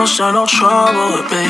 don't start no trouble with me.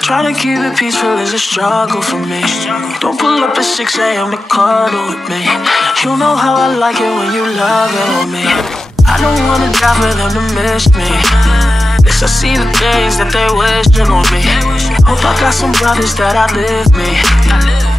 Trying to keep it peaceful is a struggle for me. Don't pull up at 6 a.m. to cuddle with me. You know how I like it when you love it on me. I don't wanna die for them to miss me. Yes, I see the things that they wishing on me. Hope I got some brothers that outlive me.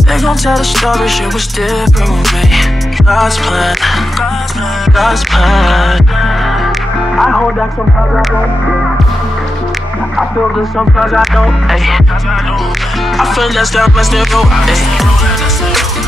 They gon' tell the story, shit was different with me. God's plan, God's plan. I hold that sometimes I don't. I feel good sometimes I don't. Ay. I feel that's that best they go.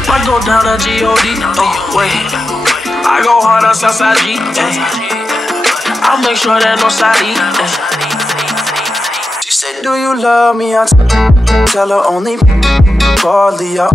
Might go down to G-O-D. Oh, wait. I go hard on Southside G. Ay. I'll make sure that no side E. She said, Do you love me? I tell her only partly. I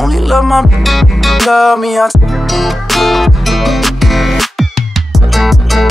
only love my love me. I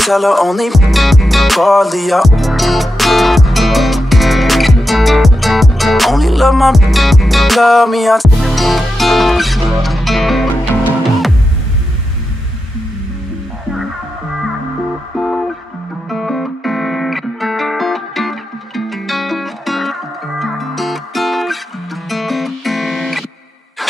tell her only partly. I only love my love me. I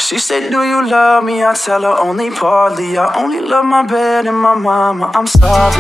She said, Do you love me? I tell her only partly. I only love my bed and my mama. I'm sorry.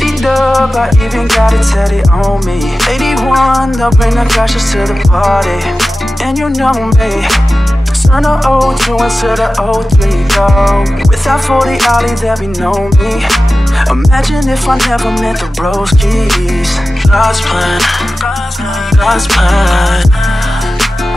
50 dub, I even got it teddy on me. 81, they'll bring the crashes to the party. And you know me. Turn the 02 into the 03, go. Without 40 Ollie, there be no me. Imagine if I never met the broskies. God's plan, God's plan.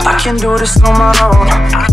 I can do this on my own.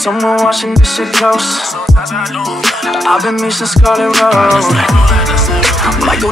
Someone watching this shit close. I've been missing Scarlet Road.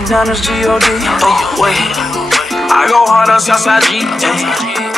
Down as G-O-D. Oh, wait. I go hard on Southside G. Ay.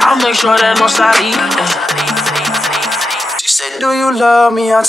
I'll make sure that no side E. She said, Do you love me? I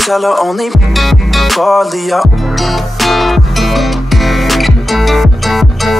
tell her only partly. I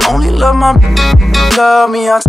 only love my love me. I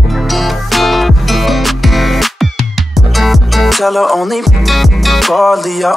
tell her only partly. I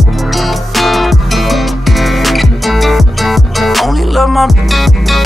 only love my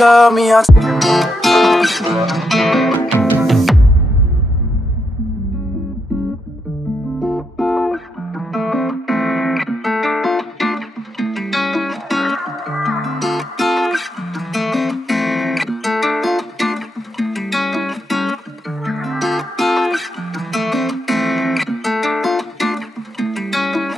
love me. I